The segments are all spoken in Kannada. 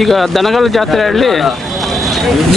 ಈಗ ದನಗಳ ಜಾತ್ರೆಯಲ್ಲಿ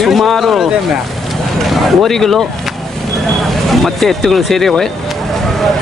ಸುಮಾರು ಓರಿಗಳು ಮತ್ತು ಎತ್ತುಗಳು ಸೇರಿವೆ.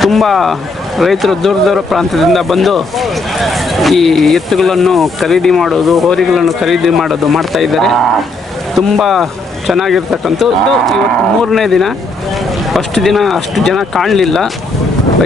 ತುಂಬ ರೈತರು ದೂರ ದೂರ ಪ್ರಾಂತ್ಯದಿಂದ ಬಂದು ಈ ಎತ್ತುಗಳನ್ನು ಖರೀದಿ ಮಾಡೋದು ಹೋರಿಗಳನ್ನು ಖರೀದಿ ಮಾಡೋದು ಮಾಡ್ತಾ ಇದ್ದಾರೆ. ತುಂಬ ಚೆನ್ನಾಗಿರ್ತಕ್ಕಂಥದ್ದು. ಇವತ್ತು ಮೂರನೇ ದಿನ. ಫಸ್ಟ್ ದಿನ ಅಷ್ಟು ಜನ ಕಾಣಲಿಲ್ಲ.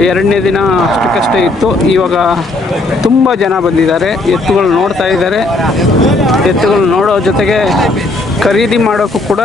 ಎರಡನೇ ದಿನ ಅಷ್ಟಕ್ಕಷ್ಟೇ ಇತ್ತು. ಇವಾಗ ತುಂಬ ಜನ ಬಂದಿದ್ದಾರೆ. ಎತ್ತುಗಳು ನೋಡ್ತಾ ಇದ್ದಾರೆ. ಎತ್ತುಗಳು ನೋಡೋ ಜೊತೆಗೆ ಖರೀದಿ ಮಾಡೋಕ್ಕೂ ಕೂಡ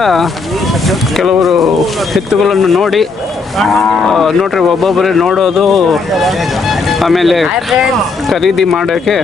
ಕೆಲವರು ಎತ್ತುಗಳನ್ನು ನೋಡಿ ನೋಡ್ರಿ ಒಬ್ಬೊಬ್ಬರೇ ನೋಡೋದು, ಆಮೇಲೆ ಖರೀದಿ ಮಾಡೋಕ್ಕೆ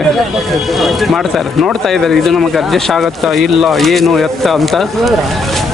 ಮಾಡ್ತಾರೆ. ನೋಡ್ತಾ ಇದ್ದಾರೆ, ಇದು ನಮಗೆ ಅಡ್ಜಸ್ಟ್ ಆಗುತ್ತಾ ಇಲ್ಲ, ಏನು ಎತ್ತ ಅಂತ.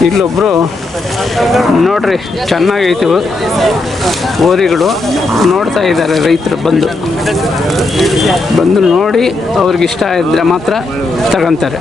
ಇಲ್ಲೊಬ್ಬರು ನೋಡ್ರಿ ಚೆನ್ನಾಗೈತಿ ಓರಿಗಳು ನೋಡ್ತಾ ಇದ್ದಾರೆ, ರೈತರು ಬಂದು. ಬಂದು ನೋಡಿ ಅವ್ರಿಗೆ ಇಷ್ಟ ಇದ್ದರೆ ಮಾತ್ರ ತಗೊಂತಾರೆ.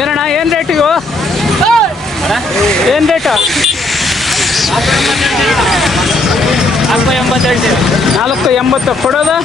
ಏನಣ್ಣ ಏನು ರೇಟ್ ಇವು? ಏನು ರೇಟು ನಾಲ್ಕು ಎಂಬತ್ತು. ಕೊಡೋದು?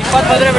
ಇಪ್ಪತ್ತು ಬಂದರೆ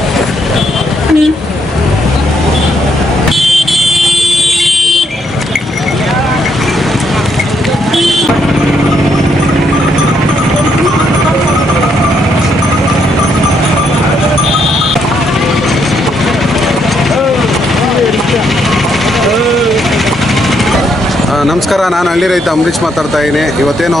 ನಮಸ್ಕಾರ ನಾನು ಹಳ್ಳಿ ರೈತ ಅಂಬರೀಶ್ ಮಾತಾಡ್ತಾ ಇದ್ದೀನಿ. ಇವತ್ತೇನು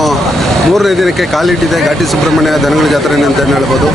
ಮೂರನೇ ದಿನಕ್ಕೆ ಕಾಲಿಟ್ಟಿದೆ ಘಾಟಿ ಸುಬ್ರಹ್ಮಣ್ಯ ದನಗಳ ಜಾತ್ರೆ ಅಂತ ಹೇಳ್ಬೋದು.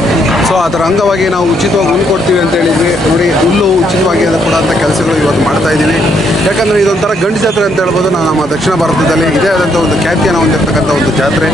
ಸೊ ಅದರ ಅಂಗವಾಗಿ ನಾವು ಉಚಿತವಾಗಿ ಹುಲ್ಲು ಕೊಡ್ತೀವಿ ಅಂತ ಹೇಳಿದ್ವಿ. ನೋಡಿ ಹುಲ್ಲು ಉಚಿತವಾಗಿ ಅದು ಕೊಡೋಂಥ ಕೆಲಸಗಳು ಇವತ್ತು ಮಾಡ್ತಾ ಇದ್ದೀವಿ ಯಾಕಂದರೆ ಇದೊಂಥರ ಗಂಡು ಜಾತ್ರೆ ಅಂತ ಹೇಳ್ಬೋದು. ನಾವು ನಮ್ಮ ದಕ್ಷಿಣ ಭಾರತದಲ್ಲಿ ಇದೇ ಆದಂಥ ಒಂದು ಖ್ಯಾತಿಯನ್ನು ಹೊಂದಿರತಕ್ಕಂಥ ಒಂದು ಜಾತ್ರೆ.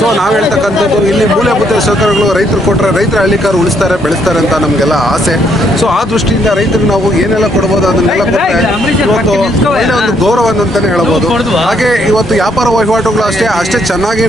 ಸೊ ನಾವು ಹೇಳ್ತಕ್ಕಂಥದ್ದು ಇಲ್ಲಿ ಮೂಲಭೂತ ಸೌಕರ್ಯಗಳು ರೈತರು ಕೊಟ್ಟರೆ ರೈತರ ಹಳ್ಳಿಕಾರು ಉಳಿಸ್ತಾರೆ ಬೆಳೆಸ್ತಾರೆ ಅಂತ ನಮಗೆಲ್ಲ ಆಸೆ. ಸೊ ಆ ದೃಷ್ಟಿಯಿಂದ ರೈತರಿಗೆ ನಾವು ಏನೆಲ್ಲ ಕೊಡ್ಬೋದು ಅದನ್ನೆಲ್ಲ ಕೊಟ್ಟರೆ ಇವತ್ತು ಒಳ್ಳೆ ಒಂದು ಗೌರವ ಅಂತಲೇ ಹೇಳ್ಬೋದು. ಹಾಗೆ ಇವತ್ತು ವ್ಯಾಪಾರ ವಹಿವಾಟುಗಳು ಅಷ್ಟೇ ಅಷ್ಟೇ ಚೆನ್ನಾಗಿ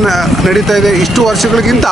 ನಡೀತಾ ಇದೆ. ಇಷ್ಟು ವರ್ಷಗಳಿಗಿಂತ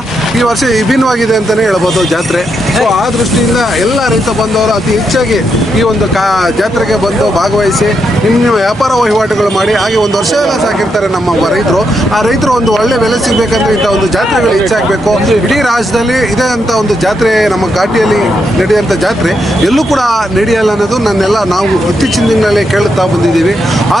ಈ ವರ್ಷ ವಿಭಿನ್ನವಾಗಿದೆ ಅಂತಲೇ ಹೇಳ್ಬೋದು ಜಾತ್ರೆ. ಸೊ ಆ ದೃಷ್ಟಿಯಿಂದ ಎಲ್ಲ ರೈತ ಬಂದವರು ಅತಿ ಹೆಚ್ಚಾಗಿ ಈ ಒಂದು ಕಾ, ಜಾತ್ರೆಗೆ ಬಂದು ಭಾಗವಹಿಸಿ ನಿಮ್ಮ ನಿಮ್ಮ ವ್ಯಾಪಾರ ವಹಿವಾಟುಗಳು ಮಾಡಿ, ಹಾಗೆ ಒಂದು ವರ್ಷ ಎಲ್ಲ ಸಾಕಿರ್ತಾರೆ ನಮ್ಮ ರೈತರು. ಆ ರೈತರು ಒಂದು ಒಳ್ಳೆ ಬೆಲೆ ಸಿಗಬೇಕಂದ್ರೆ ಇಂಥ ಒಂದು ಜಾತ್ರೆಗಳು ಹೆಚ್ಚಾಗಬೇಕು. ಇಡೀ ರಾಜ್ಯದಲ್ಲಿ ಇದೇ ಅಂತ ಒಂದು ಜಾತ್ರೆ ನಮ್ಮ ಘಾಟಿಯಲ್ಲಿ ನಡೆಯುವಂಥ ಜಾತ್ರೆ, ಎಲ್ಲೂ ಕೂಡ ನಡೆಯಲ್ಲ ಅನ್ನೋದು ನನ್ನೆಲ್ಲ ನಾವು ಇತ್ತೀಚಿನ ದಿನಗಳಲ್ಲಿ ಕೇಳುತ್ತಾ ಬಂದಿದ್ದೀವಿ. ಆ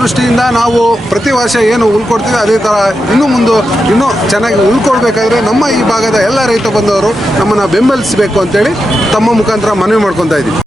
ದೃಷ್ಟಿಯಿಂದ ನಾವು ಪ್ರತಿ ವರ್ಷ ಏನು ಉಳ್ಕೊಡ್ತೀವಿ ಅದೇ ಥರ ಇನ್ನೂ ಮುಂದೆ ಇನ್ನೂ ಚೆನ್ನಾಗಿ ಉಳ್ಕೊಡ್ಬೇಕಾದ್ರೆ ನಮ್ಮ ಈ ಭಾಗದ ಎಲ್ಲ ರೈತ ಬಂದವರು ನಮ್ಮನ್ನು ಬೆಂಬಲಿಸಬೇಕು ಅಂತೇಳಿ ತಮ್ಮ ಮುಖಾಂತರ ಮನವಿ ಮಾಡ್ಕೊತಾ ಇದ್ದೀವಿ